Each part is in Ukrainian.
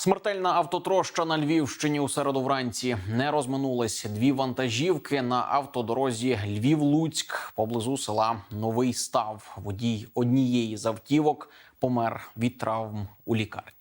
Смертельна автотроща на Львівщині у середу вранці не розминулись дві вантажівки на автодорозі Львів-Луцьк поблизу села Новий Став. Водій однієї з автівок помер від травм у лікарні.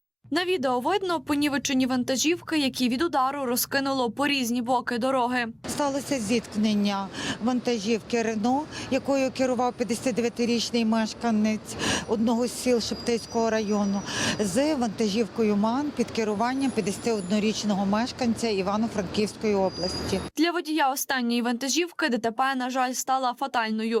На відео видно понівечені вантажівки, які від удару розкинуло по різні боки дороги. Сталося зіткнення вантажівки Рено, якою керував 59-річний мешканець одного з сіл Шептицького району, з вантажівкою МАН під керуванням 51-річного мешканця Івано-Франківської області. Для водія останньої вантажівки ДТП, на жаль, стала фатальною.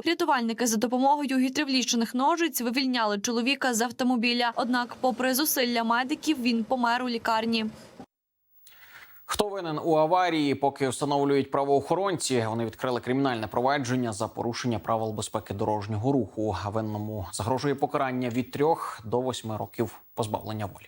Рятувальники за допомогою гідравлічних ножиць вивільняли чоловіка з автомобіля. Однак, попри зусилля медиків, він помер у лікарні. Хто винен у аварії, поки встановлюють правоохоронці? Вони відкрили кримінальне провадження за порушення правил безпеки дорожнього руху. Винному загрожує покарання від трьох до восьми років позбавлення волі.